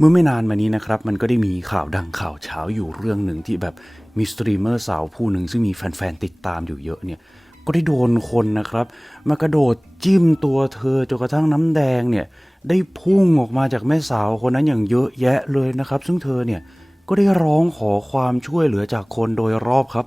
เมื่อไม่นานมานี้นะครับ มันก็ได้มีข่าวดังข่าวเช้าอยู่เรื่องหนึ่งที่แบบมีสตรีมเมอร์สาวผู้หนึ่งซึ่งมีแฟนๆติดตามอยู่เยอะเนี่ย ก็ได้โดนคนนะครับ มากระโดดจิ้มตัวเธอจนกระทั่งน้ำแดงเนี่ย ได้พุ่งออกมาจากแม่สาวคนนั้นอย่างเยอะแยะเลยนะครับ ซึ่งเธอเนี่ยก็ได้ร้องขอความช่วยเหลือจากคนโดยรอบครับ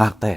หากแต่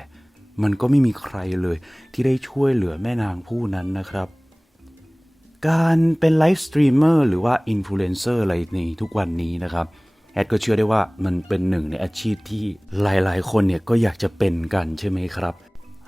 มันก็ไม่มีใครเลยที่ได้ช่วยเหลือแม่นางผู้นั้นนะครับ การเป็นไลฟ์สตรีมเมอร์หรือว่าอินฟลูเอนเซอร์อะไรในทุกวันนี้นะครับ แอดก็เชื่อได้ว่ามันเป็นหนึ่งในอาชีพที่หลายๆ คนเนี่ยก็อยากจะเป็นกันใช่ไหมครับ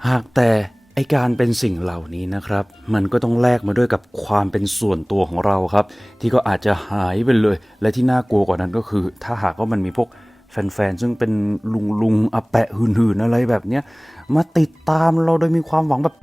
หากแต่ไอการเป็นสิ่งเหล่านี้นะครับ มันก็ต้องแลกมาด้วยกับความเป็นส่วนตัวของเราครับ ที่ก็อาจจะหายไปเลย และที่น่ากลัวกว่านั้นก็คือ ถ้าหากว่ามันมีพวกแฟนๆ ซึ่งเป็นลุงลุงๆอแปะหืนๆ อะไรแบบเนี้ย มาติดตามเราโดยมีความหวังแบบ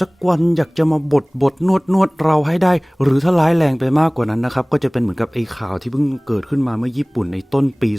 สักวันอยากจะมาบดบดนวดนวดเราให้ได้ หรือถ้าร้ายแรงไปมากกว่านั้นนะครับ ก็จะเป็นเหมือนกับไอ้ข่าวที่เพิ่งเกิดขึ้นมาเมื่อญี่ปุ่นในต้นปี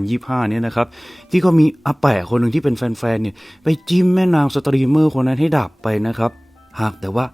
2025 เนี่ยนะครับ ที่ก็มีอาแปะคนหนึ่งที่เป็นแฟนๆเนี่ยไปจิ้มแม่นางสตรีมเมอร์คนนั้นให้ดับไปนะครับ หากแต่ว่า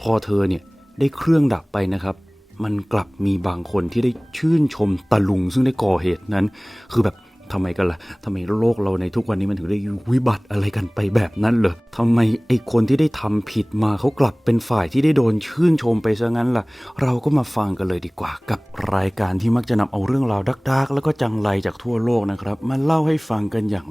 พอเธอเนี่ยได้เครื่องดับไปนะครับ มันกลับมีบางคนที่ได้ชื่นชมตะลุงซึ่งได้ก่อเหตุนั้น คือแบบ ทำไมกันละ่ะทำไมโลกเราในทุกวันนี้มันถึงได้วิบัติอะไรกันไปแบบนั้นเหรอทำไมไอ้คนที่ได้ทำผิดมาเขากลับเป็นฝ่ายที่ได้โดนชื่นชมไปซะงั้นล่ะ เราก็มาฟังกันเลยดีกว่า กับรายการที่มักจะนำเอาเรื่องราวดักๆ แล้วก็จังไรจากทั่วโลกนะครับมาเล่าให้ฟังกันอย่าง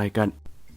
รายการ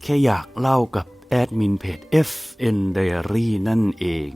แค่อยากเล่ากับแอดมินเพจ FN Diary นั่นเอง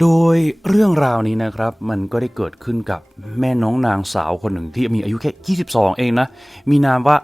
โดยเรื่องราวนี้นะครับมันก็ได้เกิดขึ้นกับแม่น้องนางสาวคนหนึ่งที่มีอายุแค่ 22 เองนะ มีนามว่า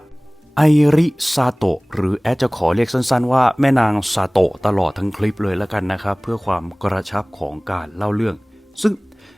ไอริซาโตะหรือแอดจะขอเรียกสั้นๆ ว่าแม่นางซาโตะตลอดทั้งคลิปเลยแล้วกันนะครับ เพื่อความกระชับของการเล่าเรื่อง ซึ่ง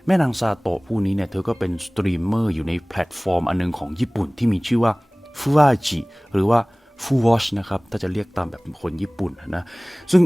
แม่นางซาโตะผู้นี้เนี่ยเธอก็เป็นสตรีมเมอร์อยู่ในแพลตฟอร์มอันหนึงของญี่ปุ่นที่มีชื่อว่าฟูวาจิหรือว่าฟูวอชนะครับ ถ้าจะเรียกตามแบบคนญี่ปุ่นนะ ซึ่ง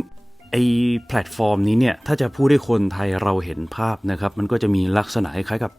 ไอแพลตฟอร์มนี้เนี่ย ถ้าจะพูดให้คนไทยเราเห็นภาพนะครับ มันก็จะมีลักษณะคล้ายๆกับ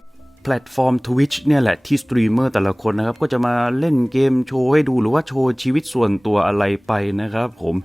แพลตฟอร์ม Twitch เนี่ยแหละที่สตรีมเมอร์แต่ละคนนะครับ ก็จะมาเล่นเกมโชว์ให้ดูหรือว่าโชว์ชีวิตส่วนตัวอะไรไปนะครับผม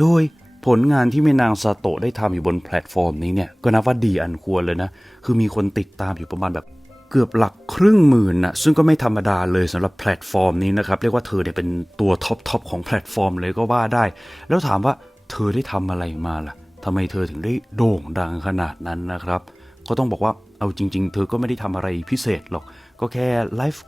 โดยผลงานที่แม่นางซาโตะได้ทำอยู่บนแพลตฟอร์มนี้เนี่ย ก็นับว่าดีอันควรเลยนะ คือมีคนติดตามอยู่ประมาณแบบเกือบหลักครึ่งหมื่นนะซึ่งก็ไม่ธรรมดาเลยสำหรับแพลตฟอร์มนี้นะครับ เรียกว่าเธอเนี่ยเป็นตัวท็อปทอปของแพลตฟอร์มเลยก็ว่าได้ แล้วถามว่าเธอได้ทำอะไรมาล่ะทำไมเธอถึงได้โด่งดังขนาดนั้นนะครับ ก็ต้องบอกว่า เอาจริง ๆ เธอก็ไม่ได้ทำอะไรพิเศษหรอก ก็แค่ไลฟ์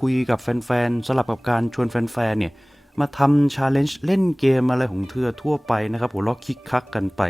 คุยกับแฟนๆสลับกับการชวนแฟนๆเนี่ยมาทำชาเลนจ์เล่นเกมอะไรของเธอทั่วไปนะครับหัวเราะคิกคักกันไป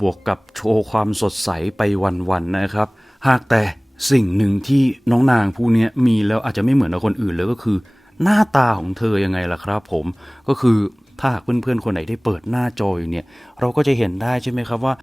บวกกับโชว์ความสดใสไปวันๆนะครับ หากแต่สิ่งหนึ่งที่น้องนางผู้นี้มีแล้วอาจจะไม่เหมือนกับคนอื่นเลยก็คือ หน้าตาของเธอยังไงล่ะครับผมก็คือถ้าหากเพื่อนๆคนไหนได้เปิดหน้าจออยู่เนี่ย เราก็จะเห็นได้ใช่ไหมครับว่า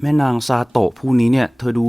แม่นางซาโตะผู้นี้เนี่ย เธอดู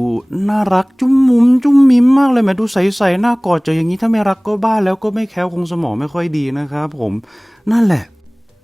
น่ารักจุ้มมุมจุ้มมิมมากเลยแหมดูใสๆหน้ากอดเจออย่างนี้ถ้าไม่รักก็บ้าแล้วก็ไม่แคล้วคงสมองไม่ค่อยดีนะครับผมนั่นแหละ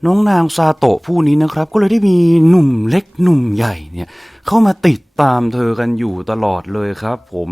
น้องนางซาโตะผู้นี้นะครับ ก็เลยได้มีหนุ่มเล็กหนุ่มใหญ่เนี่ย เข้ามาติดตามเธอกันอยู่ตลอดเลยครับ ผม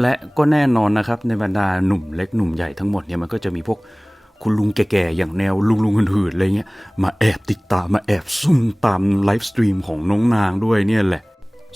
และก็แน่นอนนะครับในบรรดาหนุ่มเล็กหนุ่มใหญ่ทั้งหมดเนี่ยมันก็จะมีพวก คุณลุงแก่ๆ อย่างแนวลุงลุงหื่นๆอะไรเงี้ยมาแอบติดตามมาแอบซุ่มตามไลฟ์สตรีมของน้องนางด้วยเนี่ยแหละ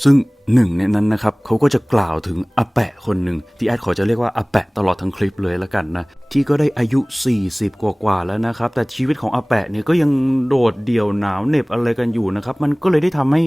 ซึ่งหนึ่งในนั้นนะครับเขาก็จะกล่าวถึงอาแปะคนหนึ่งที่แอดขอจะเรียกว่าอาแปะตลอดทั้งคลิปเลยแล้วกันนะ ที่ก็ได้อายุ 40 กว่าๆแล้วนะครับ แต่ชีวิตของอาแปะเนี่ยก็ยังโดดเดี่ยวหนาวเหน็บอะไรกันอยู่นะครับ มันก็เลยได้ทำให้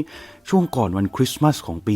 ช่วงก่อนวันคริสต์มาสของปี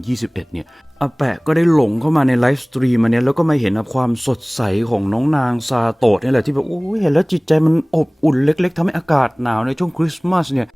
2021 เนี่ย อาแปะก็ได้หลงเข้ามาในไลฟ์สตรีมอันนี้แล้วก็มาเห็นความสดใสของน้องนางซาโตะนี่แหละที่แบบโอ้ยเห็นแล้วจิตใจมันอบอุ่นเล็ก ๆทำให้อากาศหนาวในช่วงคริสต์มาสเนี่ย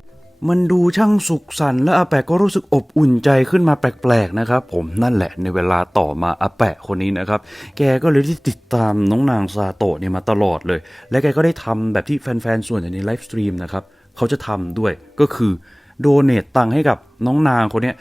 มันดูช่างสุขสันต์และอาแปะก็รู้สึกอบอุ่นใจขึ้นมาแปลกๆนะครับ ผมนั่นแหละในเวลาต่อมาอาแปะคนนี้นะครับ แกก็เลยได้ติดตามน้องนางซาโตะเนี่ยมาตลอดเลย และแกก็ได้ทำแบบที่แฟนๆส่วนใหญ่ในไลฟ์สตรีมนะครับเขาจะทำด้วยก็คือ โดเนตตังค์ให้กับน้องนางคนนี้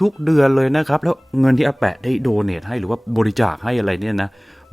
ทุกๆเดือนเลยนะครับ แล้วเงินที่อาแปะได้โดเนทให้หรือว่าบริจาคให้อะไรเนี่ยนะ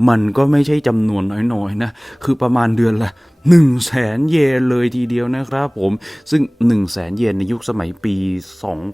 มันก็ไม่ใช่จำนวนน้อยๆนะ คือประมาณเดือนละ1 0 0 0 0แสนเยนเลยทีเดียวนะครับผม ซึ่ง 1 0 0 0 0แสนเยนในยุคสมัยปี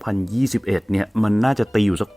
2021 เนี่ย มันน่าจะตีอยู่สัก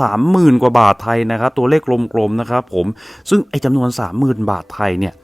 30,000กว่าบาทไทยนะครับ ตัวเลขกลมๆนะครับผม ซึ่งไอ้จำนวน30,000บาทไทยเนี่ย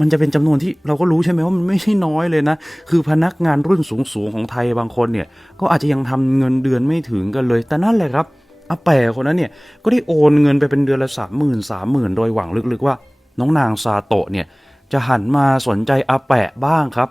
มันจะเป็นจำนวนที่เราก็รู้ใช่ไหมว่ามันไม่ใช่น้อยเลยนะ คือพนักงานรุ่นสูงๆของไทยบางคนเนี่ย ก็อาจจะยังทำเงินเดือนไม่ถึงกันเลย แต่นั่นแหละครับอาแปะคนนั้นเนี่ย ก็ได้โอนเงินไปเป็นเดือนละสามหมื่นสามหมื่นโดยหวังลึกๆว่า น้องนางซาโตะเนี่ย จะหันมาสนใจอาแปะบ้างครับ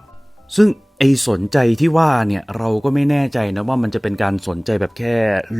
ซึ่งไอ้สนใจที่ว่าเนี่ยเราก็ไม่แน่ใจนะว่ามันจะเป็นการสนใจแบบแค่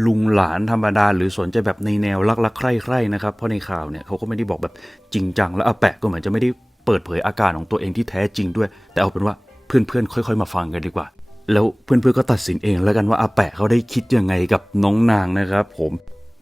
ลุงหลานธรรมดา หรือสนใจแบบในแนวรักๆใคร่ๆนะครับเพราะในข่าวเนี่ยเขาก็ไม่ได้บอกแบบจริงจังแล้วอาแปะก็เหมือนจะไม่ได้ เปิดเผยอาการของตัวเองที่แท้จริงด้วย แต่เอาเป็นว่าเพื่อนๆ ค่อย ๆ มาฟังกันดีกว่า แล้วเพื่อนๆก็ตัดสินเองแล้วกันว่าอาแปะเขาได้คิดยังไงกับน้องนางนะครับผม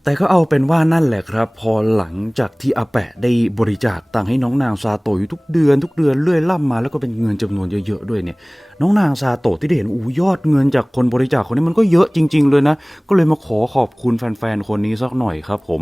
แต่ก็เอาเป็นว่านั่นแหละครับ พอหลังจากที่อาแปะได้บริจาคตังค์ให้น้องนางซาโตะอยู่ทุกเดือนทุกเดือนเรื่อยล่ำมาแล้วก็เป็นเงินจำนวนเยอะๆด้วยเนี่ย น้องนางซาโตะที่ได้เห็นอู้ยอดเงินจากคนบริจาคคนนี้มันก็เยอะจริง ๆ เลยนะ ก็เลยมาขอขอบคุณแฟนๆคนนี้สักหน่อยครับผม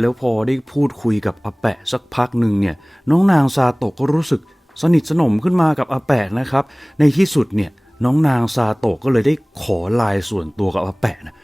แล้วพอได้พูดคุยกับอาแปะสักพักหนึ่งเนี่ยน้องนางซาโตะก็รู้สึกสนิทสนมขึ้นมากับอาแปะนะครับ ในที่สุดเนี่ยน้องนางซาโตะก็เลยได้ขอลน์ส่วนตัวกับอาแปะนะ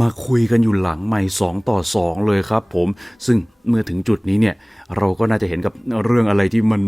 มาคุยกันอยู่หลังไม่สองต่อสองเลยครับผม ซึ่งเมื่อถึงจุดนี้เนี่ยเราก็น่าจะเห็นกับเรื่องอะไรที่มัน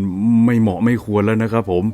ไม่เหมาะไม่ควรแล้วนะครับผม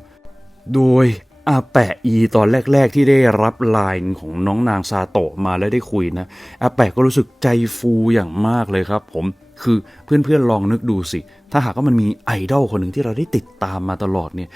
โดย อาแปะอีตอนแรก ๆ ที่ได้รับไลน์ของน้องนางซาโตะมาแล้วได้คุยนะอาแปะก็รู้สึกใจฟูอย่างมากเลยครับผมคือเพื่อนๆลองนึกดูสิ ถ้าหากว่ามันมีไอดอลคนหนึ่งที่เราได้ติดตามมาตลอดเนี่ย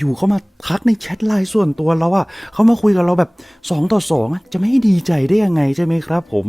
อยู่ๆเขามาทักในแชทไลน์ส่วนตัวเราอะเขามาคุยกับเราแบบ 2 ต่อ2อะจะไม่ให้ดีใจได้ยังไงใช่ไหมครับผม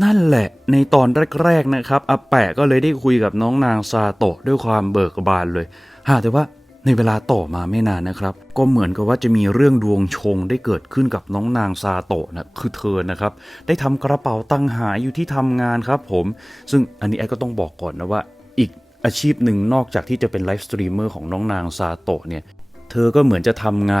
นั่นแหละในตอนแรก ๆ นะครับอาแปะก็เลยได้คุยกับน้องนางซาโตะด้วยความเบิกบานเลยหาแต่ว่า ในเวลาต่อมาไม่นานนะครับ ก็เหมือนกับว่าจะมีเรื่องดวงชงได้เกิดขึ้นกับน้องนางซาโตะนะคือเธอนะครับ ได้ทำกระเป๋าตังหายอยู่ที่ทำงานครับผม ซึ่งอันนี้ไอ้ก็ต้องบอกก่อนนะว่า อีกอาชีพหนึ่งนอกจากที่จะเป็นไลฟ์สตรีมเมอร์ของน้องนางซาโตะเนี่ยเธอก็เหมือนจะทำงา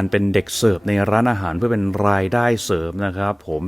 นเป็นเด็กเสิร์ฟในร้านอาหารเพื่อเป็นรายได้เสริมนะครับผม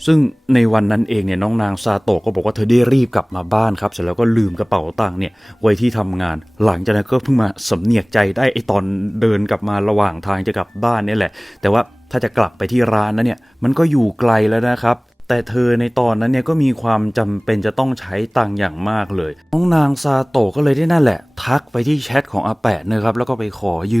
ซึ่งในวันนั้นเองเนี่ยน้องนางซาโตะก็บอกว่าเธอได้รีบกลับมาบ้านครับ เสร็จแล้วก็ลืมกระเป๋าตังค์เนี่ยไว้ที่ทำงาน หลังจากนั้นก็เพิ่งมาสำเนียกใจได้ไอตอนเดินกลับมาระหว่างทางจะกลับบ้านนี่แหละ แต่ว่าถ้าจะกลับไปที่ร้านนั้นเนี่ยมันก็อยู่ไกลแล้วนะครับแต่เธอในตอนนั้นเนี่ยก็มีความจำเป็นจะต้องใช้ตังค์อย่างมากเลย น้องนางซาโตะก็เลยได้นั่นแหละ ทักไปที่แชทของอาแปะนะครับ แล้วก็ไปขอยื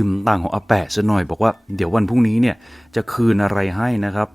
มตังค์ของอาแปะซะหน่อยบอกว่าเดี๋ยววันพรุ่งนี้เนี่ยจะคืนอะไรให้นะครับ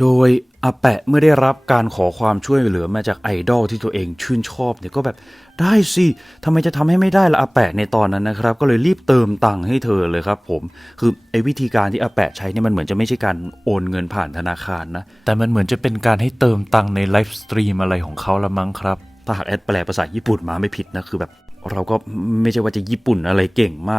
โดยอาแปะเมื่อได้รับการขอความช่วยเหลือมาจากไอดอลที่ตัวเองชื่นชอบเนี่ยก็แบบได้สิทำไมจะทำให้ไม่ได้ละอาแปะในตอนนั้นนะครับ ก็เลยรีบเติมตังค์ให้เธอเลยครับผมคือไอ้วิธีการที่อาแปะใช้เนี่ยมันเหมือนจะไม่ใช่การโอนเงินผ่านธนาคารนะ แต่มันเหมือนจะเป็นการให้เติมตังค์ในไลฟ์สตรีมอะไรของเขาละมั้งครับถ้าหากแอดแปลภาษาญี่ปุ่นมาไม่ผิดนะคือแบบ เราก็ไม่ใช่ว่าจะญี่ปุ่นอะไรเก่งมา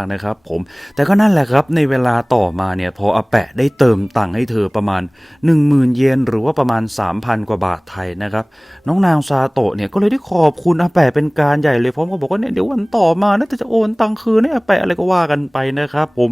กนะครับผม แต่ก็นั่นแหละครับในเวลาต่อมาเนี่ยพออาแปะได้เติมตังค์ให้เธอประมาณ 10,000 เยนหรือว่าประมาณ 3,000 กว่าบาทไทยนะครับ น้องนางซาโตะเนี่ยก็เลยได้ขอบคุณอาแปะเป็นการใหญ่เลยพร้อมกับบอกว่าเนี่ยเดี๋ยววันต่อมาน่าจะโอนตังค์คืนให้อาแปะอะไรก็ว่ากันไปนะครับผม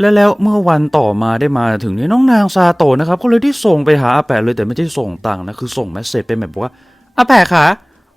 และแล้วเมื่อวันต่อมาได้มาถึงนี่น้องนางซาโตะนะครับก็เลยได้ส่งไปหาอาแปะเลยแต่ไม่ใช่ส่งตังค์นะคือส่งเมสเซจเป็นแบบว่าอาแปะขา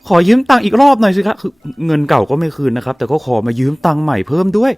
ขอยืมตังค์อีกรอบหน่อยสิครับคือเงินเก่าก็ไม่คืนนะครับ แต่ก็ขอมายืมตังค์ใหม่เพิ่มด้วย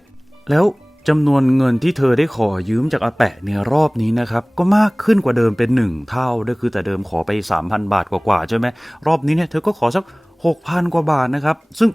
แล้วจำนวนเงินที่เธอได้ขอยืมจากอาแปะในรอบนี้นะครับ ก็มากขึ้นกว่าเดิมเป็นหนึ่งเท่าด้วยคือแต่เดิมขอไป 3,000 บาทกว่าๆใช่ไหมรอบนี้เนี่ยเธอก็ขอสัก 6,000 กว่าบาทนะครับ ซึ่ง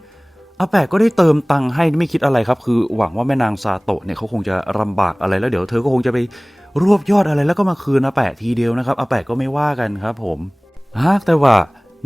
อาแปะก็ได้เติมตังค์ให้ไม่คิดอะไรครับ คือหวังว่าแม่นางซาโตะเนี่ยเขาคงจะลำบากอะไรแล้วเดี๋ยวเธอก็คงจะไปรวบยอดอะไรแล้วก็มาคืนอาแปะทีเดียวนะครับอาแปะก็ไม่ว่ากันครับ ผมหากแต่ว่า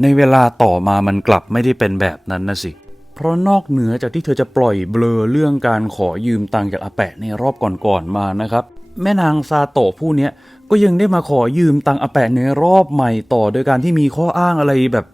ในเวลาต่อมามันกลับไม่ได้เป็นแบบนั้นนะสิ เพราะนอกเหนือจากที่เธอจะปล่อยเบลอเรื่องการขอยืมตังค์จากอาแปะในรอบก่อนๆมานะครับ แม่นางซาโตะผู้เนี้ยก็ยังได้มาขอยืมตังค์อาแปะในรอบใหม่ต่อ โดยการที่มีข้ออ้างอะไรแบบ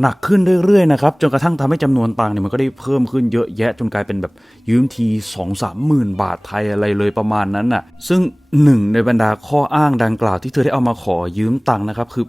หนักๆขึ้นเรื่อยๆนะครับจนกระทั่งทำให้จำนวนตังค์เนี่ยมันก็ได้เพิ่มขึ้นเยอะแยะจนกลายเป็นแบบยืมที2องสามหมื่นบาทไทยอะไรเลยประมาณนั้นน่ะ ซึ่งหนึ่งในบรรดาข้ออ้างดังกล่าวที่เธอได้เอามาขอยืมตังค์นะครับ คือ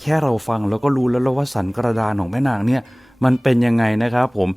แค่เราฟังแล้วก็รู้แล้วว่าสันกระดานของแม่นางเนี่ยมันเป็นยังไงนะครับผม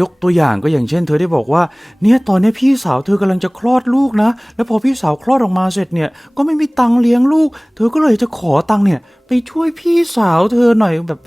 ยกตัวอย่างก็อย่างเช่น เธอได้บอกว่าเนี่ยตอนนี้พี่สาวเธอกำลังจะคลอดลูกนะ แล้วพอพี่สาวคลอดออกมาเสร็จเนี่ยก็ไม่มีตังค์เลี้ยงลูก เธอก็เลยจะขอตังค์เนี่ย ไปช่วยพี่สาวเธอหน่อยแบบ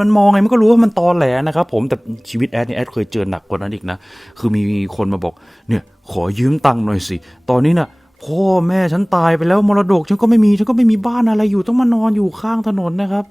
มันมองไงมันก็รู้ว่ามันตอแหลนะครับผมแต่ชีวิตแอดเนี่ยแอดเคยเจอหนักกว่านั้นอีกนะ คือมีคนมาบอกเนี่ยขอยืมตังค์หน่อยสิ ตอนนี้น่ะ พ่อแม่ฉันตายไปแล้วมรดกฉันก็ไม่มีฉันก็ไม่มีบ้านอะไรอยู่ต้องมานอนอยู่ข้างถนนนะครับ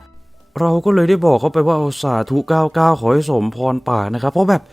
เราก็เลยได้บอกเขาไปว่าเอาสาธุ99ขอให้สมพรป่านะครับ เพราะแบบ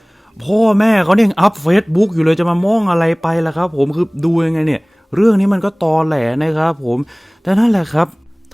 พ่อแม่เขาเนี่ยอัพเฟซบุ๊กอยู่เลยจะมามองอะไรไปล่ะครับ ผมคือดูยังไงเนี่ย เรื่องนี้มันก็ตอแหลนะครับ ผมแต่นั่นแหละครับ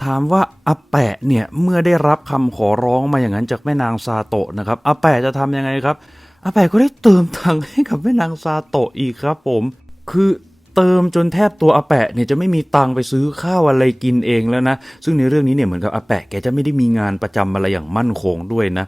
ถามว่าอาแปะเนี่ยเมื่อได้รับคำขอร้องมาอย่างนั้นจากแม่นางซาโตะนะครับอาแปะจะทำยังไงครับอาแปะก็ได้เติมตังค์ให้กับแม่นางซาโตะอีกครับ ผม คือ เติมจนแทบตัวอาแปะเนี่ยจะไม่มีตังไปซื้อข้าวอะไรกินเองแล้วนะ ซึ่งในเรื่องนี้เนี่ยเหมือนกับอาแปะแกจะไม่ได้มีงานประจำอะไรอย่างมั่นคงด้วยนะ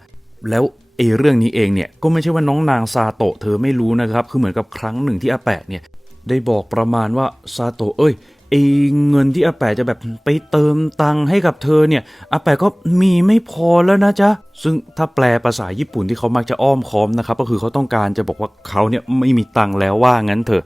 แล้วไอ้เรื่องนี้เองเนี่ยก็ไม่ใช่ว่าน้องนางซาโตะเธอไม่รู้นะครับ คือเหมือนกับครั้งหนึ่งที่อาแปะเนี่ยได้บอกประมาณว่าซาโตะเอ้ย อ้เงินที่อาแปะจะแบบไปเติมตังค์ให้กับเธอเนี่ยอาแปะก็มีไม่พอแล้วนะจ๊ะ ซึ่งถ้าแปลภาษาญี่ปุ่นที่เขามักจะอ้อมค้อมนะครับก็คือเขาต้องการจะบอกว่าเขาเนี่ยไม่มีตังค์แล้วว่างั้นเถอะ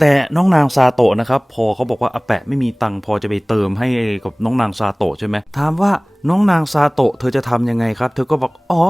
แต่น้องนางซาโตะนะครับพอเขาบอกว่าอาแปะไม่มีตังค์พอจะไปเติมให้กับน้องนางซาโตะใช่ไหมถามว่าน้องนางซาโตะเธอจะทำยังไงครับ เธอก็บอกอ๋อ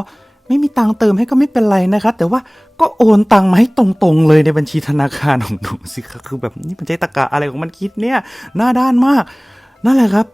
ไม่มีตังค์เติมให้ก็ไม่เป็นไรนะครับ แต่ว่าก็โอนตังค์มาให้ตรงๆ เลยในบัญชีธนาคารของหนูสิครับคือแบบนี่มันใช้ตะกะอะไรของมันคิดเนี่ยหน้าด้านมาก นั่นแหละครับ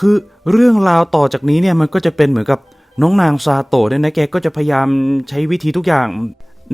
คือเรื่องราวต่อจากนี้เนี่ยมันก็จะเป็นเหมือนกับน้องนางซาโตะเนี่ยนะแกก็จะพยายามใช้วิธีทุกอย่าง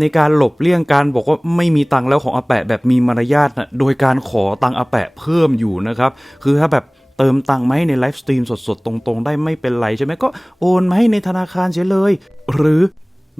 ในการหลบเลี่ยงการบอกว่าไม่มีตังค์แล้วของอาแปะแบบมีมารยาทนะโดยการขอตังค์อาแปะเพิ่มอยู่นะครับ คือถ้าแบบ เติมตังค์มาให้ในไลฟ์สตรีมสดๆ ตรงๆ ได้ไม่เป็นไรใช่ไหมก็โอนมาให้ในธนาคารเสียเลย หรือ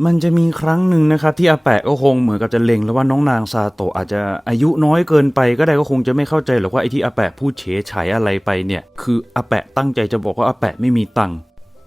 มันจะมีครั้งหนึ่งนะครับ ที่อาแปะก็คงเหมือนกับจะเล็งแล้วว่าน้องนางซาโตะอาจจะอายุน้อยเกินไปก็ได้ก็คงจะไม่เข้าใจหรอกว่าไอ้ที่อาแปะพูดเฉยฉายอะไรไปเนี่ยคืออาแปะตั้งใจจะบอกว่าอาแปะไม่มีตังค์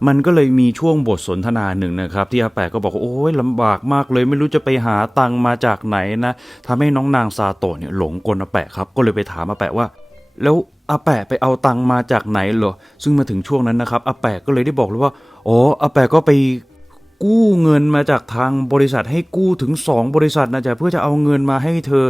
มันก็เลยมีช่วงบทสนทนาหนึ่งนะครับ ที่อาแปะก็บอกว่าโอ้ยลำบากมากเลยไม่รู้จะไปหาตังค์มาจากไหนนะทำให้น้องนางซาโตะเนี่ยหลงกลอาแปะครับ ก็เลยไปถามอาแปะว่า แล้ว อาแปะไปเอาตังมาจากไหนเหรอ ซึ่งมาถึงช่วงนั้นนะครับอาแปะก็เลยได้บอกเลยว่า อ๋ออาแปะก็ไปกู้เงินมาจากทางบริษัทให้กู้ถึง 2 บริษัทนะจ๊ะเพื่อจะเอาเงินมาให้เธอ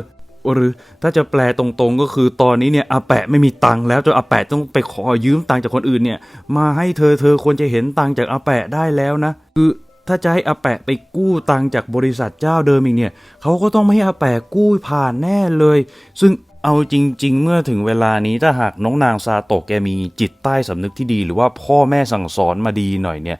หรือถ้าจะแปลตรงๆก็คือตอนนี้เนี่ยอาแปะไม่มีตังค์แล้วจนอาแปะต้องไปขอยืมตังค์จากคนอื่นเนี่ย มาให้เธอเธอควรจะเห็นตังค์จากอาแปะได้แล้วนะ คือถ้าจะให้อาแปะไปกู้ตังจากบริษัทเจ้าเดิมอีกเนี่ยเขาก็ต้องไม่ให้อาแปะกู้ผ่านแน่เลย ซึ่ง เอาจริง ๆ เมื่อถึงเวลานี้ถ้าหากน้องนางซาโตะแกมีจิตใต้สำนึกที่ดี หรือว่าพ่อแม่สั่งสอนมาดีหน่อยเนี่ย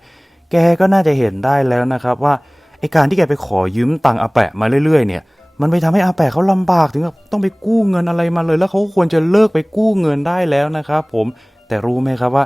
แกก็น่าจะเห็นได้แล้วนะครับว่าไอการที่แกไปขอยืมตังอาแปะมาเรื่อยๆ เนี่ย มันไปทำให้อาแปะเขาลำบากถึงกับต้องไปกู้เงินอะไรมาเลย แล้วเขาควรจะเลิกไปกู้เงินได้แล้วนะครับผมแต่รู้ไหมครับว่า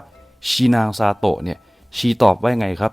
ชีนางซาโตะเนี่ยชีตอบว่ายังไงครับ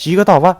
ชีก็ตอบว่า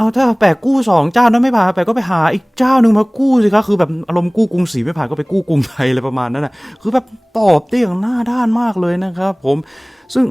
เอาถ้าแปะกู้สองเจ้านั้นไม่ผ่านแปะก็ไปหาอีกเจ้าหนึ่งมากู้สิครับคือแบบอารมณ์กู้กรุงศรีไม่ผ่านก็ไปกู้กรุงไทยอะไรประมาณนั้นนะคือแบบตอบได้อย่างหน้าด้านมากเลยนะครับผมซึ่ง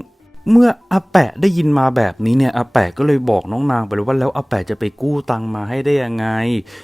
เมื่ออาแปะได้ยินมาแบบนี้เนี่ยอาแปะก็เลยบอกน้องนางไปเลยว่าแล้วอาแปะจะไปกู้ตังมาให้ได้ยังไง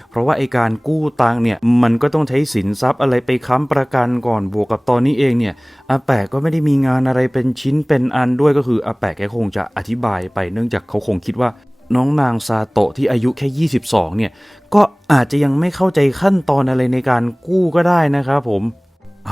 เพราะว่าไอการกู้ตังเนี่ยมันก็ต้องใช้สินทรัพย์อะไรไปค้ำประกันก่อนบวกกับตอนนี้เองเนี่ยอาแปะก็ไม่ได้มีงานอะไรเป็นชิ้นเป็นอันด้วยก็คืออาแปะแกคงจะอธิบายไปเนื่องจากเขาคงคิดว่า น้องนางซาโตะที่อายุแค่ 22 เนี่ย ก็อาจจะยังไม่เข้าใจขั้นตอนอะไรในการกู้ก็ได้นะครับผม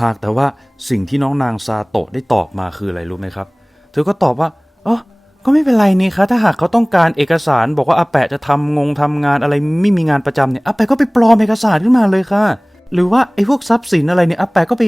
หากแต่ว่าสิ่งที่น้องนางซาโตะได้ตอบมาคืออะไรรู้ไหมครับ เธอก็ตอบว่าอ๋อก็ไม่เป็นไรนี่คะถ้าหากเขาต้องการเอกสารบอกว่าอาแปะจะทำงงทำงานอะไรไม่มีงานประจำเนี่ยอาแปะก็ไปปลอมเอกสารขึ้นมาเลยค่ะ หรือว่าไอ้พวกทรัพย์สินอะไรเนี่ยอาแปะก็ไป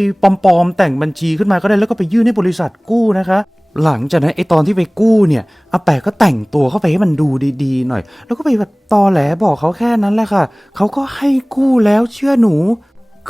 ปลอมๆแต่งบัญชีขึ้นมาก็ได้แล้วก็ไปยื่นให้บริษัทกู้นะคะ หลังจากนั้นไอตอนที่ไปกู้เนี่ยอาแปะก็แต่งตัวเข้าไปให้มันดูดีๆหน่อย แล้วก็ไปแบบตอแหลบอกเขาแค่นั้นแหละค่ะเขาก็ให้กู้แล้วเชื่อหนู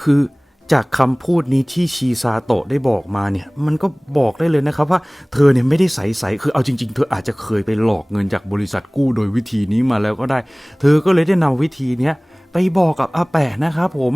คือจากคำพูดนี้ที่ชีซาโตะได้บอกมาเนี่ย มันก็บอกได้เลยนะครับว่าเธอเนี่ยไม่ได้ใสๆคือเอาจริง ๆ เธออาจจะเคยไปหลอกเงินจากบริษัทกู้โดยวิธีนี้มาแล้วก็ได้ เธอก็เลยได้นำวิธีเนี้ยไปบอกกับอาแปะนะครับผม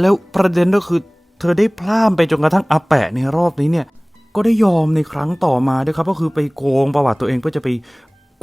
แล้วประเด็นก็คือ เธอได้พลาดไปจนกระทั่งอาแปะในรอบนี้เนี่ย ก็ได้ยอมในครั้งต่อมาด้วยครับ ก็คือไปโกงประวัติตัวเองเพื่อจะไป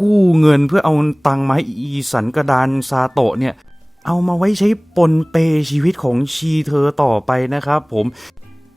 กู้เงินเพื่อเอาตังค์มาให้อีสันกระดานซาโตะเนี่ย เอามาไว้ใช้ปนเปชีวิตของชีเธอต่อไปนะครับผม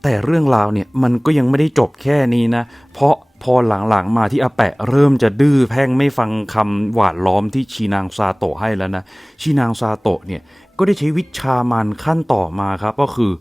แต่เรื่องราวเนี่ยมันก็ยังไม่ได้จบแค่นี้นะ เพราะพอหลังๆมาที่อาแปะเริ่มจะดื้อแพ่งไม่ฟังคำหวานล้อมที่ชีนางซาโตะให้แล้วนะชีนางซาโตะเนี่ยก็ได้ใช้วิชามันขั้นต่อมาครับ ก็คือ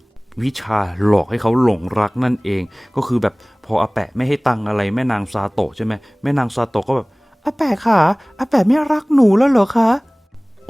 วิชาหลอกให้เขาหลงรักนั่นเอง ก็คือแบบ ออาแปะไม่ให้ตังอะไรแม่นางซาโตะใช่ไหมแม่นางซาโตะก็แบบอาแปะค่ะอาแปะไม่รักหนูแล้วเหรอคะ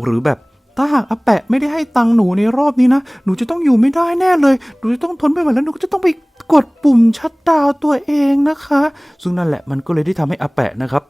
หรือแบบถ้าหากอาแปะไม่ได้ให้ตังหนูในรอบนี้นะหนูจะต้องอยู่ไม่ได้แน่เลยหนูจะต้องทนไม่ไหวแล้วหนูก็จะต้องไปกดปุ่มชัดดาวตัวเองนะคะ ซึ่งนั่นแหละมันก็เลยได้ทำให้อาแปะนะครับ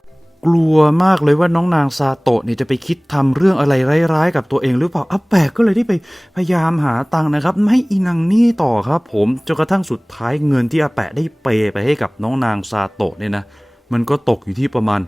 กลัวมากเลยว่าน้องนางซาโตะเนี่ยจะไปคิดทำเรื่องอะไรร้ายๆกับตัวเองหรือเปล่าอาแปะก็เลยได้ไปพยายามหาตังค์นะครับ ไม่ให้อีนางนี่ต่อครับ ผมจนกระทั่งสุดท้ายเงินที่อาแปะได้เปย์ไปให้กับน้องนางซาโตะเนี่ยนะมันก็ตกอยู่ที่ประมาณ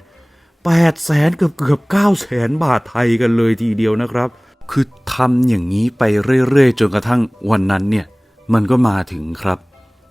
8แสนเกือบเกือบ9แสนบาทไทยกันเลยทีเดียวนะครับ คือทำอย่างนี้ไปเรื่อยๆ จนกระทั่งวันนั้นเนี่ยมันก็มาถึงครับ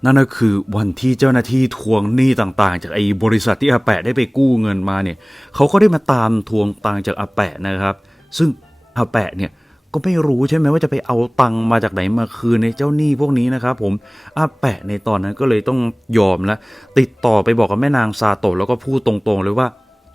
นั่นก็คือวันที่เจ้าหน้าที่ทวงหนี้ต่างๆ จากไอ้บริษัทที่อาแปะได้ไปกู้เงินมาเนี่ยเขาก็ได้มาตามทวงตังจากอาแปะนะครับ ซึ่งอาแปะเนี่ยก็ไม่รู้ใช่ไหมว่าจะไปเอาตังมาจากไหนมาคืนในเจ้าหนี้พวกนี้นะครับผมอาแปะในตอนนั้นก็เลยต้องยอมแล้วติดต่อไปบอกกับแม่นางซาโตะแล้วก็พูดตรงๆเลยว่า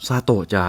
ซาโตะจ๋า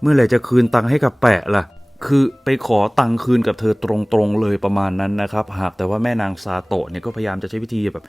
เมื่อไหร่จะคืนตังให้กับแปะล่ะ คือไปขอตังคืนกับเธอตรงๆเลยประมาณนั้นนะครับ หากแต่ว่าแม่นางซาโตะเนี่ยก็พยายามจะใช้วิธีแบบ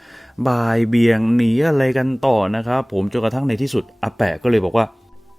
บายเบียงหนีอะไรกันต่อนะครับผมจนกระทั่งในที่สุดอาแปะก็เลยบอกว่า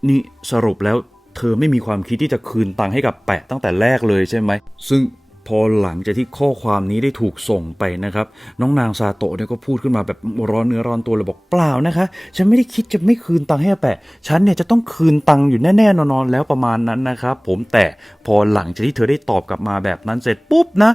นี่สรุปแล้วเธอไม่มีความคิดที่จะคืนตังค์ให้กับแปะตั้งแต่แรกเลยใช่ไหม ซึ่ง พอหลังจากที่ข้อความนี้ได้ถูกส่งไปนะครับ น้องนางซาโตะเนี่ยก็พูดขึ้นมาแบบร้อนเนื้อร้อนตัวเลยบอกเปล่านะคะ ฉันไม่ได้คิดจะไม่คืนตังค์ให้อาแปะ ฉันเนี่ยจะต้องคืนตังค์อยู่แน่ๆนอนๆแล้วประมาณนั้นนะครับ ผมแต่พอหลังจากที่เธอได้ตอบกลับมาแบบนั้นเสร็จปุ๊บนะ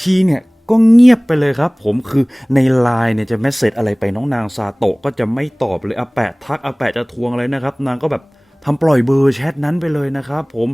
ชีเนี่ยก็เงียบไปเลยครับ ผมคือในไลน์เนี่ยจะแมสเซจอะไรไปน้องนางซาโตะก็จะไม่ตอบเลยอาแปะทักอาแปะจะทวงอะไรนะครับ นางก็แบบ ทำปล่อยเบอร์แชทนั้นไปเลยนะครับผม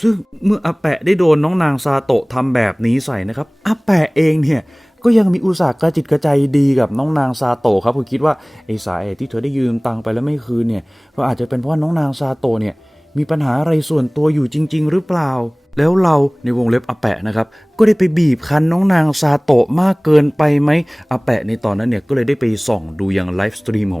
ซึ่งเมื่ออาแปะได้โดนน้องนางซาโตะทำแบบนี้ใส่นะครับอาแปะเองเนี่ยก็ยังมีอุตส่าหกระจิตกระใจดีกับน้องนางซาโตะครับคือคิดว่าไอ้สาเหตุที่เธอได้ยืมตังค์ไปแล้วไม่คืนเนี่ยก็อาจจะเป็นเพราะว่าน้องนางซาโตะเนี่ยมีปัญหาอะไรส่วนตัวอยู่จริง ๆ หรือเปล่า แล้วเราในวงเล็บอาแปะนะครับ ก็ได้ไปบีบคั้นน้องนางซาโตะมากเกินไปไหมอาแปะในตอนนั้นเนี่ยก็เลยได้ไปส่องดูยังไลฟ์สตรีมขอ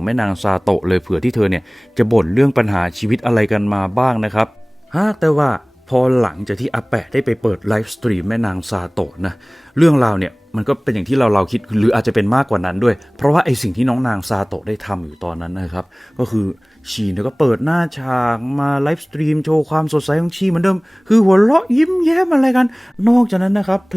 งแม่นางซาโตะเลยเผื่อที่เธอเนี่ยจะบ่นเรื่องปัญหาชีวิตอะไรกันมาบ้างนะครับฮะแต่ว่าพอหลังจากที่อาแปะได้ไปเปิดไลฟ์สตรีมแม่นางซาโตะนะเรื่องราวเนี่ยมันก็เป็นอย่างที่เราเราคิดหรืออาจจะเป็นมากกว่านั้นด้วย เพราะว่าไอสิ่งที่น้องนางซาโตะได้ทำอยู่ตอนนั้นนะครับ ก็คือ ชีเนี่ยก็เปิดหน้าฉากมาไลฟ์สตรีมโชว์ความสดใสของชีเหมือนเดิม คือหัวเราะยิ้มแย้มอะไรกัน นอกจากนั้นนะครับ เธ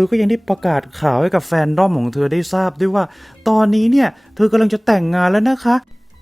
อก็ยังได้ประกาศข่าวให้กับแฟนดอมของเธอได้ทราบด้วยว่า ตอนนี้เนี่ย เธอกำลังจะแต่งงานแล้วนะคะ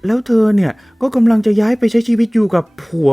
แล้วเธอเนี่ยก็กำลังจะย้ายไปใช้ชีวิตอยู่กับผัว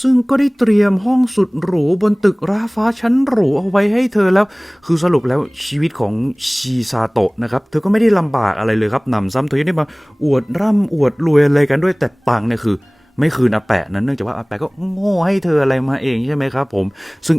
ซึ่งก็ได้เตรียมห้องสุดหรูบนตึกราฟ้าชั้นหรูเอาไว้ให้เธอแล้ว คือสรุปแล้วชีวิตของชีซาโตะนะครับ เธอก็ไม่ได้ลำบากอะไรเลยครับนำซ้ำเธอยังได้มาอวดร่ำอวดรวยอะไรกันด้วยแต่ตังเนี่ยคือไม่คืนอาแปะนั้นเนื่องจากว่าอาแปะก็โง่ให้เธออะไรมาเองใช่ไหมครับผม ซึ่ง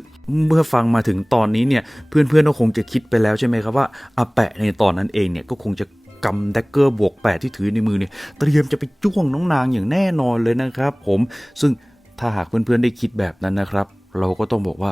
เมื่อฟังมาถึงตอนนี้เนี่ยเพื่อนๆก็คงจะคิดไปแล้วใช่ไหมครับว่าอาแปะในตอนนั้นเองเนี่ยก็คงจะกำแดกเกอร์บวกแปดที่ถือในมือเนี่ยเตรียมจะไปจ้วงน้องนางอย่างแน่นอนเลยนะครับผมซึ่ง ถ้าหากเพื่อนๆได้คิดแบบนั้นนะครับ เราก็ต้องบอกว่า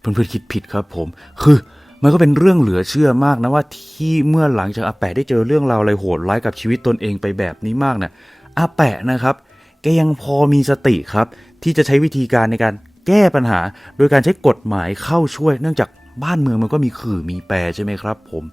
เพื่อนๆคิดผิดครับผม คือมันก็เป็นเรื่องเหลือเชื่อมากนะว่าที่เมื่อหลังจากอาแปะได้เจอเรื่องราวอะไรโหดร้ายกับชีวิตตนเองไปแบบนี้มากเนี่ยอาแปะนะครับแกยังพอมีสติครับ ที่จะใช้วิธีการในการแก้ปัญหา โดยการใช้กฎหมายเข้าช่วย เนื่องจากบ้านเมืองมันก็มีขื่อมีแปรใช่ไหมครับ ผม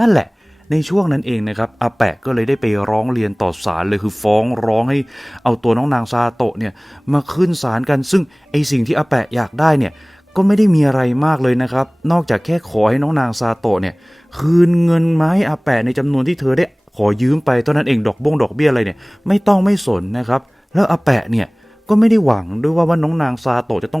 นั่นแหละ ในช่วงนั้นเองนะครับอาแปะก็เลยได้ไปร้องเรียนต่อศาลเลยคือฟ้องร้องให้เอาตัวน้องนางซาโตะเนี่ยมาขึ้นศาลกัน ซึ่งไอสิ่งที่อาแปะอยากได้เนี่ยก็ไม่ได้มีอะไรมากเลยนะครับ นอกจากแค่ขอให้น้องนางซาโตะเนี่ยคืนเงินมาให้อาแปะในจำนวนที่เธอได้ขอยืมไปเท่านั้นเองดอกบงดอกเบี้ยอะไรเนี่ยไม่ต้องไม่สนนะครับ แล้วอาแปะเนี่ยก็ไม่ได้หวังด้วยว่าว่าน้องนางซาโตะจะต้อ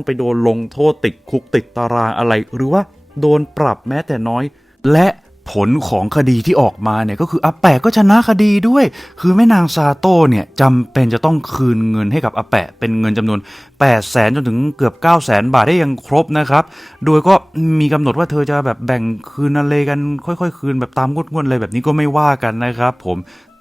งไปโดนลงโทษติดคุกติดตารางอะไร หรือว่าโดนปรับแม้แต่น้อย และ ผลของคดีที่ออกมาเนี่ยก็คืออาแปะก็ชนะคดีด้วย คือแม่นางซาโต้เนี่ยจำเป็นจะต้องคืนเงินให้กับอาแปะเป็นเงินจำนวน 8 0 0แสนจนถึงเกือบ 9 0 0แสนบาทได้ยังครบนะครับ โดยก็มีกำหนดว่าเธอจะแบบแบ่งคืนอะไรกัน ค่อยๆ คืนแบบตามงวดๆอะไรแบบนี้ก็ไม่ว่ากันนะครับผม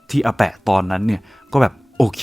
ที่อาแปะตอนนั้นเนี่ยก็แบบโอเค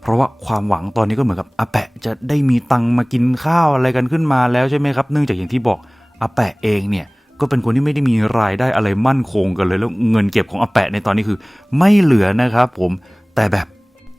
เพราะว่าความหวังตอนนี้ก็เหมือนกับอาแปะจะได้มีตังค์มากินข้าวอะไรกันขึ้นมาแล้วใช่ไหมครับ เนื่องจากอย่างที่บอกอาแปะเองเนี่ย ก็เป็นคนที่ไม่ได้มีรายได้อะไรมั่นคงกันเลย แล้วเงินเก็บของอาแปะในตอนนี้คือ ไม่เหลือนะครับผมแต่แบบ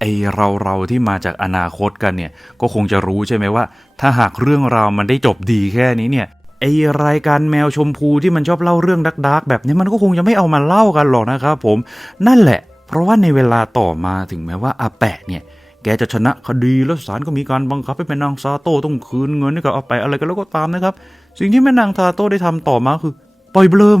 ไอเราเราที่มาจากอนาคตกันเนี่ยก็คงจะรู้ใช่ไหมว่า ถ้าหากเรื่องราวมันได้จบดีแค่นี้เนี่ยไอรายการแมวชมพูที่มันชอบเล่าเรื่องดักๆแบบนี้มันก็คงจะไม่เอามาเล่ากันหรอกนะครับผมนั่นแหละ เพราะว่าในเวลาต่อมาถึงแม้ว่าอาแปะเนี่ย แกจะชนะคดีแล้วศาลก็มีการบังคับให้แม่นางซาโต้ต้องคืนเงินให้กับอาแปะอะไรกันแล้วก็ตามนะครับ สิ่งที่แม่นางซาโต้ได้ทำต่อมาคือปล่อยเบลอเ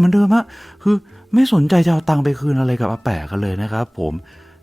หมือนเดิมฮะคือไม่สนใจจะเอาตังค์ไปคืนอะไรกับอาแปะกันเลยนะครับ ผม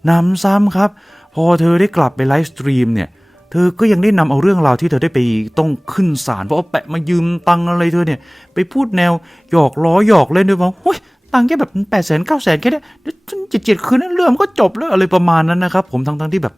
นำซ้ำครับ พอเธอได้กลับไปไลฟ์สตรีมเนี่ยเธอก็ยังได้นำเอาเรื่องราวที่เธอได้ไปต้องขึ้นศาลเพราะอาแปะมายืมตังค์อะไรเธอเนี่ยไปพูดแนวหยอกล้อหยอกเล่นด้วยว่าโอ้ยตังค์แค่แบบแปดแสนเก้าแสนแค่นี้เดี๋ยวฉันจิตจิตคืนนั้นเรื่องมันก็จบแล้วอะไรประมาณนั้นนะครับ ผมทั้งทั้งๆที่แบบ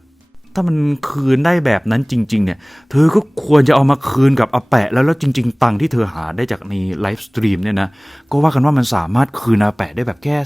ถ้ามันคืนได้แบบนั้นจริง ๆ เนี่ย เธอก็ควรจะเอามาคืนกับอาแปะ แล้วแล้วจริง ๆ ตังที่เธอหาได้จากในไลฟ์สตรีมเนี่ยนะ ก็ว่ากันว่ามันสามารถคืนอาแปะได้แบบแค่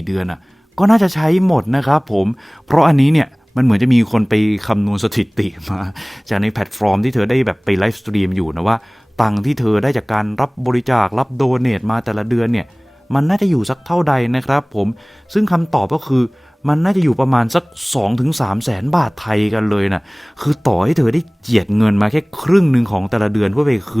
3-4 เดือนอะ ก็น่าจะใช้หมดนะครับผม เพราะอันนี้เนี่ยมันเหมือนจะมีคนไปคำนวณสถิติมา จากในแพลตฟอร์มที่เธอได้แบบไปไลฟ์สตรีมอยู่นะว่า ตังที่เธอได้จากการรับบริจาครับโดเนทมาแต่ละเดือนเนี่ย มันน่าจะอยู่สักเท่าใดนะครับผม ซึ่งคำตอบก็คือ มันน่าจะอยู่ประมาณสัก2-3ถึง3แสนบาทไทยกันเลยนะคือต่อให้เธอได้เจียดเงินมาแค่ครึ่งหนึ่งของแต่ละเดือนเพื่อไปคื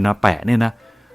นอาแปะเนี่ยนะ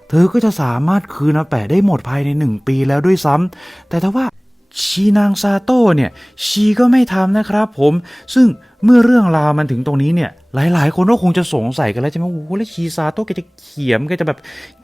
เธอก็จะสามารถคืนอาแปะได้หมดภายใน 1 ปีแล้วด้วยซ้ำแต่ถ้าว่าชีนางซาโต้เนี่ยชีก็ไม่ทำนะครับผมซึ่งเมื่อเรื่องราวมันถึงตรงนี้เนี่ยหลาย ๆ คนก็คงจะสงสัยกันแล้วใช่ไหมโอ้โหแล้วชีซาโต้แกจะเขียมแกจะแบบ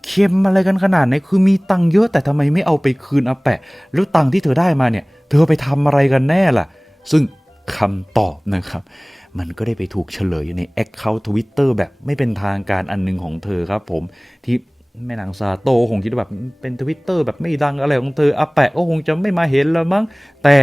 เค็มอะไรกันขนาดไหนคือมีตังค์เยอะแต่ทำไมไม่เอาไปคืนอาแปะ แล้วตังค์ที่เธอได้มาเนี่ย เธอไปทำอะไรกันแน่ล่ะ ซึ่งคำตอบนะครับ มันก็ได้ไปถูกเฉลยในแอคเคาท์ทวิตเตอร์แบบไม่เป็นทางการอันหนึงของเธอครับผมที่แม่นางซาโตคงคิดว่าแบบเป็นทวิตเตอร์แบบไม่ดังอะไรของเธออาแปะก็คงจะไม่มาเห็นแล้วมั้งแต่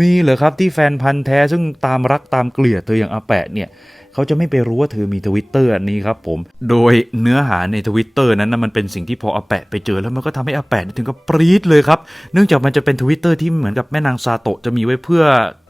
มีเหรอครับที่แฟนพันธ์แท้ซึ่งตามรักตามเกลียดเธออย่างอาแปะเนี่ย เขาจะไม่ไปรู้ว่าเธอมีทวิตเตอร์อันนี้ครับผม โดยเนื้อหาในทวิตเตอร์นั้นนะมันเป็นสิ่งที่พออาแปะไปเจอแล้วมันก็ทำให้อาแปะถึงกับปรี๊ดเลยครับ เนื่องจากมันจะเป็นทวิตเตอร์ที่เหมือนกับแม่นางซาโตะจะมีไว้เพื่อ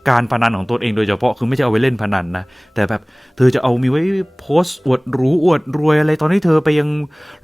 การพนันของตัวเองโดยเฉพาะคือไม่ใช่เอาไว้เล่นพนันนะ แต่แบบเธอจะเอามีไว้โพสต์อวดหรู้อวดรวยอะไรตอนที่เธอไปยัง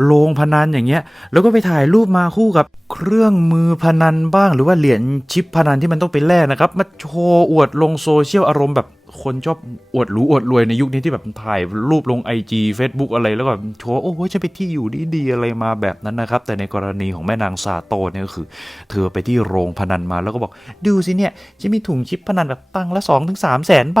โรงพนันอย่างเงี้ย แล้วก็ไปถ่ายรูปมาคู่กับเครื่องมือพนันบ้าง หรือว่าเหรียญชิปพนันที่มันต้องไปแลกนะครับมาโชว์อวดลงโซเชียลอารมณ์แบบ คนชอบอวดรู้อวดรวยในยุคนี้ที่แบบถ่ายรูปลง IG Facebook อะไรแล้วก็โชว์โอ้โหฉันไปที่อยู่ดีๆอะไรมาแบบนั้นนะครับ แต่ในกรณีของแม่นางซาโตเนี่ยก็คือ เธอไปที่โรงพนันมาแล้วก็บอก ดูสิเนี่ยจะมีถุงชิปพนันแบบตังละ2-3ถึง3แสนบ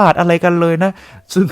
าทอะไรกันเลยนะ ซึ่ง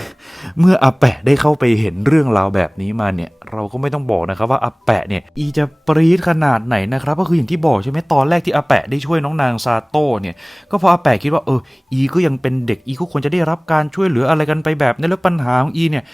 เมื่ออาแปะได้เข้าไปเห็นเรื่องราวแบบนี้มาเนี่ย เราก็ไม่ต้องบอกนะครับว่าอาแปะเนี่ยอีจะปรี๊ดขนาดไหนนะครับก็คืออย่างที่บอกใช่ไหมตอนแรกที่อาแปะได้ช่วยน้องนางซาโต้เนี่ยก็เพราะอาแปะคิดว่าเอออีก็ยังเป็นเด็กอีก็ควรจะได้รับการช่วยเหลืออะไรกันไปแบบนี้แล้วปัญหาของอีเนี่ย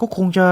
ก็คงจะ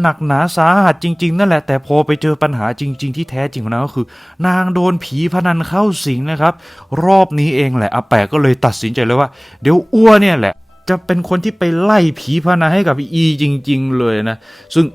หนักหนาสาหัสจริง ๆ นั่นแหละ แต่พอไปเจอปัญหาจริง ๆ ที่แท้จริงของนางก็คือ นางโดนผีพนันเข้าสิงนะครับ รอบนี้เองแหละอาแปะก็เลยตัดสินใจเลยว่า เดี๋ยวอ้วเนี่ยแหละ จะเป็นคนที่ไปไล่ผีพนันให้กับอีจริง ๆ เลยนะ ซึ่ง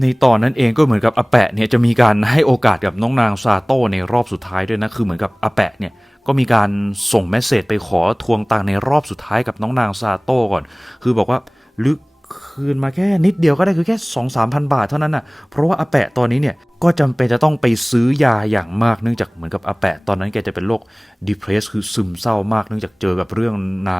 ในตอนนั้นเองก็เหมือนกับอาแปะเนี่ยจะมีการให้โอกาสกับน้องนางซาโต้ในรอบสุดท้ายด้วยนะคือเหมือนกับอาแปะเนี่ย ก็มีการส่งเมสเซจไปขอทวงตังในรอบสุดท้ายกับน้องนางซาโต้ก่อน คือบอกว่าลึกคืนมาแค่นิดเดียวก็ได้คือแค่2 3 0 0 0 บาทเท่านั้นน่ะ เพราะว่าอาแปะตอนนี้เนี่ยก็จำเป็นจะต้องไปซื้อยาอย่างมากเนื่องจากเหมือนกับอาแปะตอนนั้นแกจะเป็นโรค depress คือซึมเศร้ามากเนื่องจากเจอกับเรื่องนา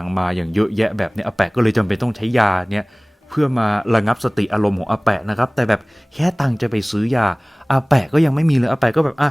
งมาอย่างเยอะแยะแบบนี้อาแปะก็เลยจำเป็นต้องใช้ยาเนี่ยเพื่อมาระงับสติอารมณ์ของอาแปะนะครับ แต่แบบแค่ตังจะไปซื้อยาอาแปะก็ยังไม่มีเลยอาแปะก็แบบอะ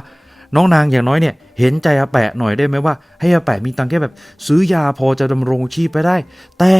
น้องนางอย่างน้อยเนี่ยเห็นใจอาแปะหน่อยได้ไหมว่า ให้อาแปะมีตังค์แค่แบบซื้อยาพอจะดำรงชีพไปได้ แต่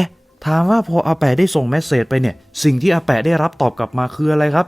ถามว่าพออาแปะได้ส่งเมสเซจไปเนี่ย สิ่งที่อาแปะได้รับตอบกลับมาคืออะไรครับ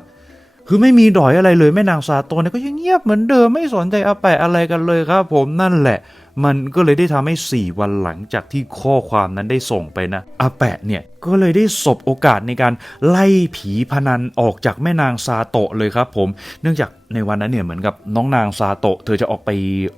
คือไม่มีดอยอะไรเลยแม่นางซาโตเนี่ยก็ยังเงียบเหมือนเดิมไม่สนใจอาแปะอะไรกันเลยครับ ผมนั่นแหละ มันก็เลยได้ทำให้ 4 วันหลังจากที่ข้อความนั้นได้ส่งไปนะอาแปะเนี่ยก็เลยได้สบโอกาสในการไล่ผีพนันออกจากแม่นางซาโตะเลยครับผม เนื่องจากในวันนั้นเนี่ยเหมือนกับน้องนางซาโตะ เธอจะออกไป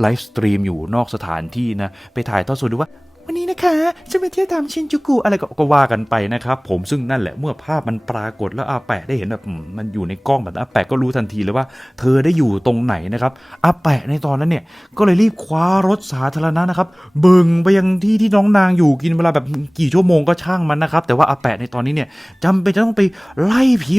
ไลฟ์สตรีมอยู่นอกสถานที่นะ ไปถ่ายทอดสดดูว่า วันนี้นะคะจะไปเที่ยวทำชินจูกุอะไรก็ก็ว่ากันไปนะครับ ผมซึ่งนั่นแหละเมื่อภาพมันปรากฏแล้วอาแปะได้เห็นแบบมันอยู่ในกล้องแบบอาแปะก็รู้ทันทีเลยว่า เธอได้อยู่ตรงไหนนะครับอาแปะในตอนนั้นเนี่ย ก็เลยรีบคว้ารถสาธารณะนะครับเบิ่งไปยังที่ที่น้องนางอยู่กินเวลาแบบกี่ชั่วโมงก็ช่างมันนะครับ แต่ว่าอาแปะในตอนนี้เนี่ยจำเป็นจะต้องไปไล่ผี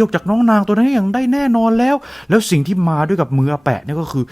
ออกจากน้องนางตัวนั้นอย่างได้แน่นอนแล้ว แล้วสิ่งที่มาด้วยกับมืออาแปะเนี่ยก็คือ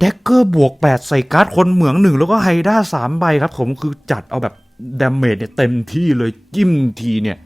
แดกเกอร์บวก 8 ใส่การ์ดคนเหมืองหนึ่งแล้วก็ไฮด้าสามใบครับ ผมคือจัดเอาแบบดาเมจเนี่ยเต็มที่เลยจิ้มทีเนี่ย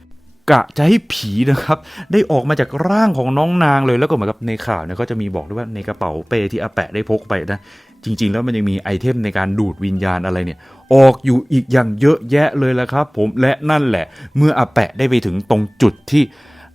กะจะให้ผีนะครับ ได้ออกมาจากร่างของน้องนางเลยแล้วก็เหมือนกับในข่าวเนี่ยก็จะมีบอกด้วยว่าในกระเป๋าเป้ที่อาแปะได้พกไปนะ จริง ๆ แล้วมันยังมีไอเทมในการดูดวิญญาณอะไรเนี่ย ออกอยู่อีกอย่างเยอะแยะเลยละครับ ผมและนั่นแหละ เมื่ออาแปะได้ไปถึงตรงจุดที่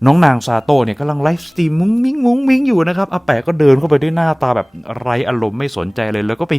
น้องนางซาโต้เนี่ยกำลังไลฟ์สตรีมมุ้งมิ้งมุ้งมิ้งอยู่นะครับอาแปะก็เดินเข้าไปด้วยหน้าตาแบบไรอารมณ์ไม่สนใจเลยแล้วก็ไป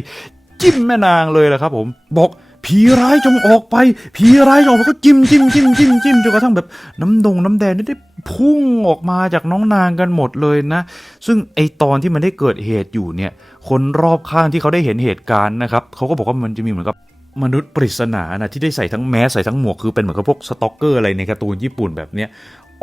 จิ้มแม่นางเลยแหละครับ ผมบอกผีร้ายจงออกไป ผีร้ายจงออกไปก็จิ้มจิ้มจิ้มจิ้มจิ้มจนกระทั่งแบบน้ำดงน้ำแดงนี่ได้พุ่งออกมาจากน้องนางกันหมดเลยนะ ซึ่งไอตอนที่มันได้เกิดเหตุอยู่เนี่ย คนรอบข้างที่เขาได้เห็นเหตุการณ์นะครับเขาก็บอกว่ามันจะมีเหมือนกับมนุษย์ปริศนานะที่ได้ใส่ทั้งแมสใส่ทั้งหมวกคือเป็นเหมือนกับพวกสต็อกเกอร์อะไรในการ์ตูนญี่ปุ่นแบบเนี้ย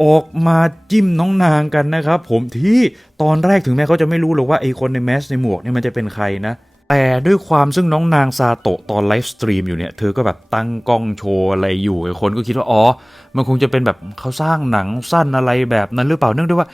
ออกมาจิ้มน้องนางกันนะครับผมที่ตอนแรกถึงแม้เขาจะไม่รู้หรอกว่าไอคนในแมสในหมวกเนี่ยมันจะเป็นใครนะแต่ด้วยความซึ่งน้องนางซาโตะตอนไลฟ์สตรีมอยู่เนี่ย เธอก็แบบตั้งกล้องโชว์อะไรอยู่ไอคนก็คิดว่า อ๋อ มันคงจะเป็นแบบเขาสร้างหนังสั้นอะไรแบบนั้นหรือเปล่าเนื่องด้วยว่า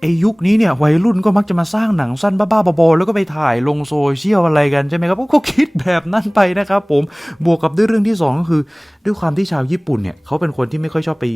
ไอ้ยุคนี้เนี่ยวัยรุ่นก็มักจะมาสร้างหนังสั้นบ้าๆบอๆแล้วก็ไปถ่ายลงโซเชียลอะไรกันใช่ไหมครับก็คิดแบบนั้นไปนะครับผมบวกกับด้วยเรื่องที่สองก็คือ ด้วยความที่ชาวญี่ปุ่นเนี่ยเขาเป็นคนที่ไม่ค่อยชอบไป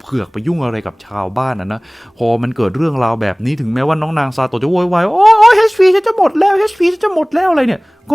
เผือกไปยุ่งอะไรกับชาวบ้านนะนะพอมันเกิดเรื่องราวแบบนี้ถึงแม้ว่าน้องนางซาโตะจะโวยวายโอ้ย HP ฉันจะหมดแล้ว HP ฉันจะหมดแล้วอะไรเนี่ยก็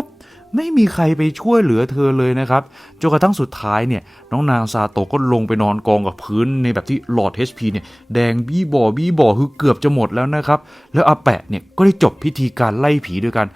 ไม่มีใครไปช่วยเหลือเธอเลยนะครับจนกระทั่งสุดท้ายเนี่ยน้องนางซาโตก็ลงไปนอนกองกับพื้นในแบบที่หลอด HP เนี่ยแดงบี้บ่อบี้บ่อคือเกือบจะหมดแล้วนะครับ แล้วอาแปะเนี่ยก็ได้จบพิธีการไล่ผีด้วยกัน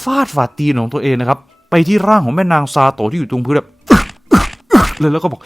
ฟาดฝาตีนของตัวเองนะครับ ไปที่ร่างของแม่นางซาโตที่อยู่ตรงพื้นแบบเลยแล้วก็บอก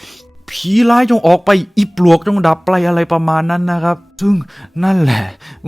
ผีร้ายจงออกไปอีปลวกจงดับไปอะไรประมาณนั้นนะครับ ซึ่งนั่นแหละ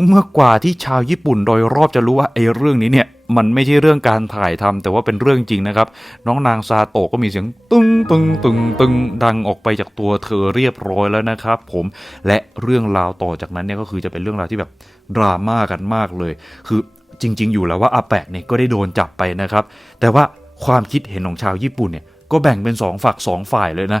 เมื่อกว่าที่ชาวญี่ปุ่นโดยรอบจะรู้ว่าไอ้เรื่องนี้เนี่ย มันไม่ใช่เรื่องการถ่ายทำแต่ว่าเป็นเรื่องจริงนะครับ น้องนางซาโตะก็มีเสียงตึงตึงตึงตึงดังออกไปจากตัวเธอเรียบร้อยแล้วนะครับ ผมและเรื่องราวต่อจากนั้นเนี่ยก็คือจะเป็นเรื่องราวที่แบบดราม่ากันมากเลย คือจริง ๆ อยู่แล้วว่าอาแปะเนี่ยก็ได้โดนจับไปนะครับ แต่ว่าความคิดเห็นของชาวญี่ปุ่นเนี่ย ก็แบ่งเป็น 2 ฝัก 2 ฝ่ายเลยนะ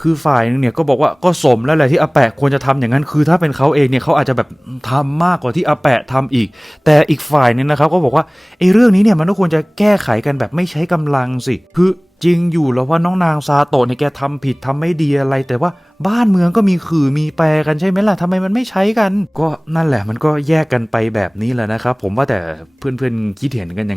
คือฝ่ายนึงเนี่ยก็บอกว่าก็สมแล้วแหละที่อาแปะควรจะทำอย่างนั้น คือถ้าเป็นเขาเองเนี่ยเขาอาจจะแบบทำมากกว่าที่อาแปะทำอีก แต่อีกฝ่ายนึงนะครับก็บอกว่าไอ้เรื่องนี้เนี่ยมันก็ควรจะแก้ไขกันแบบไม่ใช้กำลังสิ คือจริงอยู่แล้วว่าน้องนางซาโตะเนี่ยแกทำผิดทำไม่ดีอะไรแต่ว่า บ้านเมืองก็มีขื่อมีแปรกันใช่ไหมล่ะทำไมมันไม่ใช้กัน ก็นั่นแหละมันก็แยกกันไปแบบนี้แหละนะครับ ผมว่าแต่เพื่อนๆคิดเห็นกันยั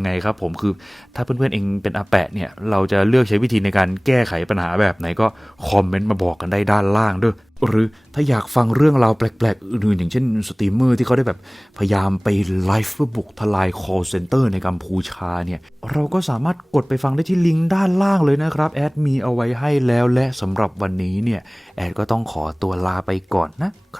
งไงครับ ผมคือถ้าเพื่อนๆเองเป็นอาแปะเนี่ย เราจะเลือกใช้วิธีในการแก้ไขปัญหาแบบไหนก็คอมเมนต์มาบอกกันได้ด้านล่างด้วย หรือถ้าอยากฟังเรื่องราวแปลกๆอื่นๆอย่างเช่นสตรีมเมอร์ที่เขาได้แบบพยายามไปไลฟ์เพื่อบุกทลาย call center ในกัมพูชาเนี่ย เราก็สามารถกดไปฟังได้ที่ลิงก์ด้านล่างเลยนะครับ แอดมีเอาไว้ให้แล้วและสำหรับวันนี้เนี่ย แอดก็ต้องขอตัวลาไปก่อนนะค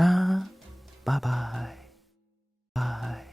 รับบ๊ายบาย